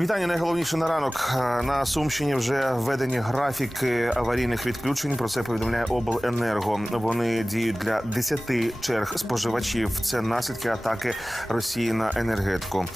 Вітання найголовніше на ранок. Е, На Сумщині вже введені графіки аварійних відключень. Про це повідомляє обленерго. Вони діють для 10 черг споживачів. Це наслідки атаки Росії на енергетику.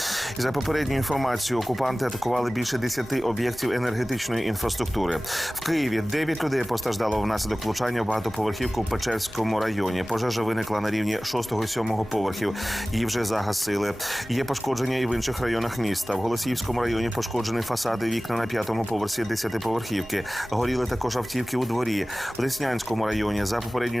За попередньою інформацією, окупанти атакували більше 10 об'єктів енергетичної інфраструктури. В Києві 9 людей постраждало внаслідок влучання в багатоповерхівку в Печерському районі. Пожежа виникла на рівні 6-7 поверхів. Її вже загасили. Є пошкодження і в інших районах міста. В Голосіївському районі пошкоджені фасади вікна на п'ятому поверсі 10-поверхівки. Горіли також автівки у дворі. В Деснянському районі за попередньою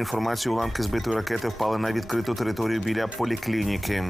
інформацією, уламки збитої ракети впали на відкриту територію біля поліклініки.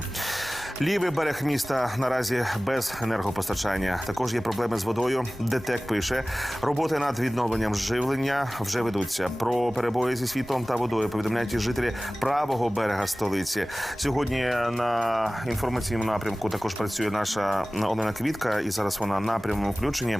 Лівий берег міста наразі без енергопостачання. Також є проблеми з водою. ДТЕК пише, роботи над відновленням живлення вже ведуться. Про перебої зі світлом та водою повідомляють і жителі правого берега столиці. Сьогодні на інформаційному напрямку також працює наша Олена Квітка, і зараз вона на прямому включенні.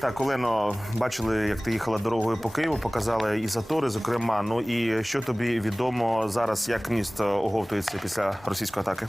Так, Олено, бачили, як ти їхала дорогою по Києву, показали і затори, зокрема. Ну і що тобі відомо зараз, як місто оговтується після російської атаки?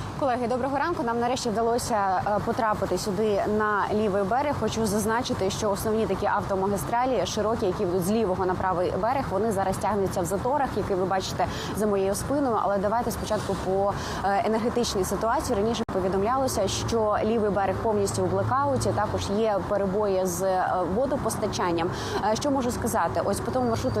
Колеги, доброго ранку. Нам нарешті вдалося е, потрапити сюди на лівий берег. Хочу зазначити, що основні такі автомагістралі, широкі, які йдуть з лівого на правий берег, вони зараз тягнуться в заторах, які ви бачите за моєю спиною. Але давайте спочатку по е, енергетичній ситуації. Раніше повідомлялося, що лівий берег повністю у блекауті. Також є перебої з е, водопостачанням. Е, Що можу сказати? Ось по тому маршруту,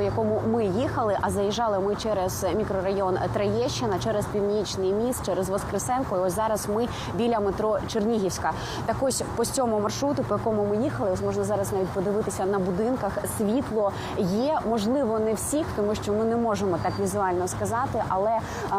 якому ми їхали, а заїжджали ми через мікрорайон Троєщина, через північний міст, через Воскресенко. І ось зараз ми біля метро Чернігівська. Так ось по цьому маршруту, по якому ми їхали, ось можна зараз навіть подивитися на будинках. Світло є, можливо, не всіх, тому що ми не можемо так візуально сказати. Але а,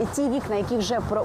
в- ті вікна, які вже про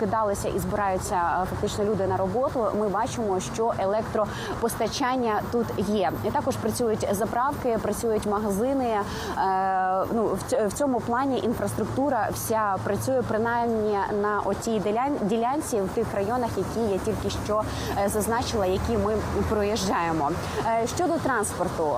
прокидалися і збираються фактично люди на роботу, ми бачимо, що електропостачання тут є. І також працюють заправки, працюють магазини. Е, ну в, цьому плані інфраструктура вся працює принаймні на отій ділянці в тих районах, які я тільки що е, зазначила, які ми проїжджаємо. Е, щодо транспорту.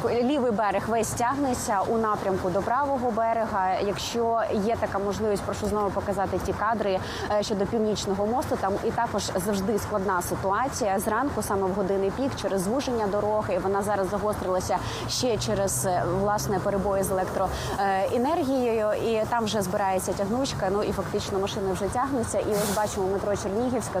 Лівий берег весь тягнеться у напрямку до правого берега. Якщо є така можливість, прошу знову показати ті кадри е, щодо північного мосту. Там і також завжди складна ситуація зранку, саме в години пік, через звуження дороги. Вона зараз загострилася ще через е, власне перебої з електроенергією. І там вже збирається тягнучка. Ну і фактично машини вже тягнуться. І ось бачимо метро Чернігівська.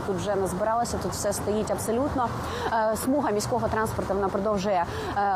Тут вже назбиралося. Тут все стоїть абсолютно. Е, Смуга міського транспорту вона продовжує.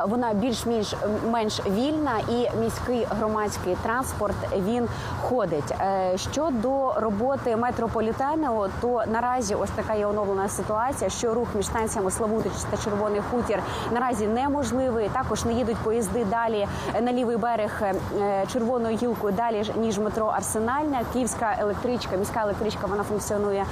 Вона більш-менш менш вільна, і міський громадський транспорт він ходить. Е, Щодо роботи метрополітену, то наразі ось така є оновлена ситуація, що рух між станціями Славутич та Червоний Хутір наразі неможливий. Також не їдуть поїзди далі на лівий берег е, червоною гілкою далі ніж метро Арсенальна. Київська електричка, міська електричка, вона функціонує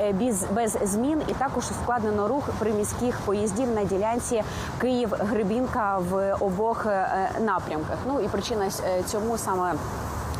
е, без, без змін, і також ускладнено рух приміських поїздів на ділянці Київ-Гребінка в обох е, напрямках. Ну і причина е, цьому саме.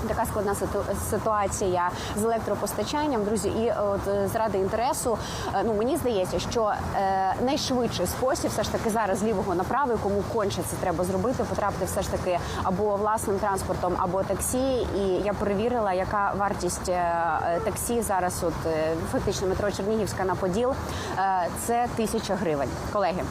Така складна ситу- ситуація з електропостачанням, друзі, і от е, заради інтересу, е, ну мені здається, що е, найшвидший спосіб, все ж таки зараз лівого на правий, кому конче це треба зробити, потрапити все ж таки або власним транспортом, або таксі. І я перевірила, яка вартість е, е, таксі зараз, от е, фактично метро Чернігівська на Поділ, е, це тисяча гривень. Колеги.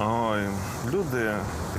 Ой, люди,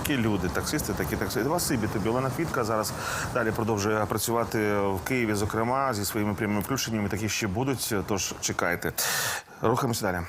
такі люди, таксисти, такі таксисти. Васибі тобі. Олена Квітка зараз далі продовжує працювати в Києві, зокрема, зі своїми прямими включеннями. Такі ще будуть, тож чекайте. Рухаємося далі.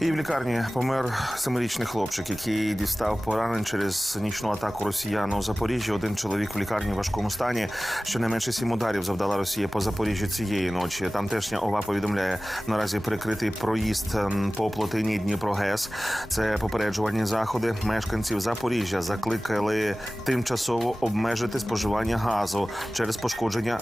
І в лікарні помер семирічний хлопчик, який дістав поранень через нічну атаку росіян у Запоріжжі. Один чоловік в лікарні в важкому стані. Щонайменше сім ударів завдала Росія по Запоріжжю цієї ночі. Тамтешня ова повідомляє наразі прикритий проїзд по плотині Дніпро-ГЕС. Це попереджувальні заходи. Мешканців Запоріжжя закликали тимчасово обмежити споживання газу через пошкодження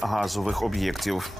газових об'єктів.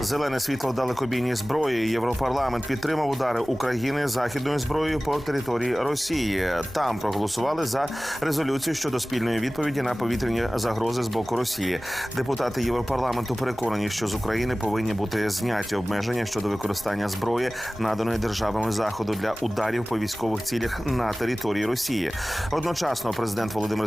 Зелене світло далекобійній зброї. Європарламент підтримав удари України західною зброєю по території Росії. Там проголосували за резолюцію щодо спільної відповіді на повітряні загрози з боку Росії. Депутати Європарламенту переконані, що з України повинні бути зняті обмеження щодо використання зброї, наданої державами заходу для ударів по військових цілях на території Росії. Одночасно президент Володимир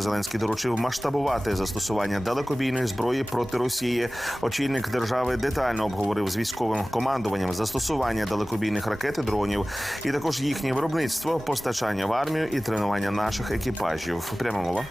Зеленський доручив масштабувати застосування далекобійної зброї проти Росії. Очільник держави детально обговорив з військовим командуванням застосування далекобійних ракет і дронів, і також їхнє виробництво, постачання в армію і тренування наших екіпажів. Пряма мова.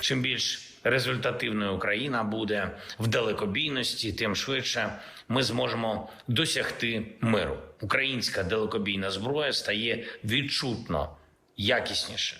Чим більш результативною Україна буде в далекобійності, тим швидше ми зможемо досягти миру. Українська далекобійна зброя стає відчутно якісніше.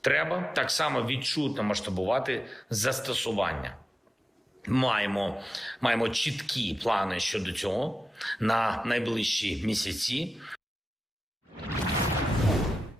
Треба так само відчутно масштабувати застосування. Маємо, маємо чіткі плани щодо цього на найближчі місяці.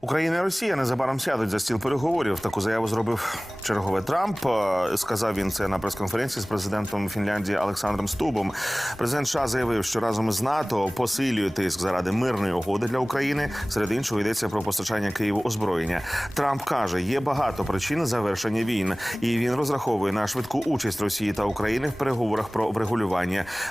Україна і Росія незабаром сядуть за стіл переговорів. Таку заяву зробив черговий Трамп. Е, Сказав він це на прес-конференції з президентом Фінляндії Олександром Стубом. Президент США заявив, що разом з НАТО посилює тиск заради мирної угоди для України. Серед іншого йдеться про постачання Києву озброєння. Трамп каже, є багато причин завершення війн, і він розраховує на швидку участь Росії та України в переговорах про врегулювання.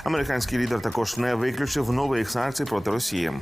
Американський лідер також не виключив нових санкцій проти Росії.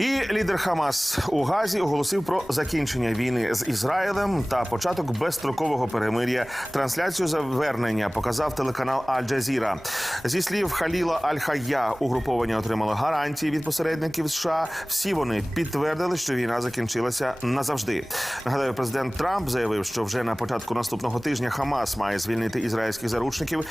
І лідер Хамас у Газі оголосив про закінчення війни з Ізраїлем та початок безстрокового перемир'я. Трансляцію завернення показав телеканал Аль-Джазіра. Зі слів Халіла Аль-Хая, угруповання отримало гарантії від посередників США. Всі вони підтвердили, що війна закінчилася назавжди. Нагадаю, президент Трамп заявив, що вже на початку наступного тижня Хамас має звільнити ізраїльських заручників,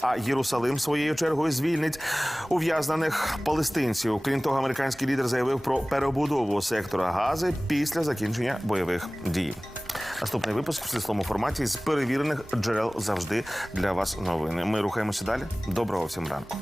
а Єрусалим своєю чергою звільнить ув'язнених палестинців. Крім того, американський лідер заявив про перебудову сектора Гази після закінчення бойових дій. Наступний випуск в світлому форматі з перевірених джерел завжди для вас новини. Ми рухаємося далі. Доброго всім ранку.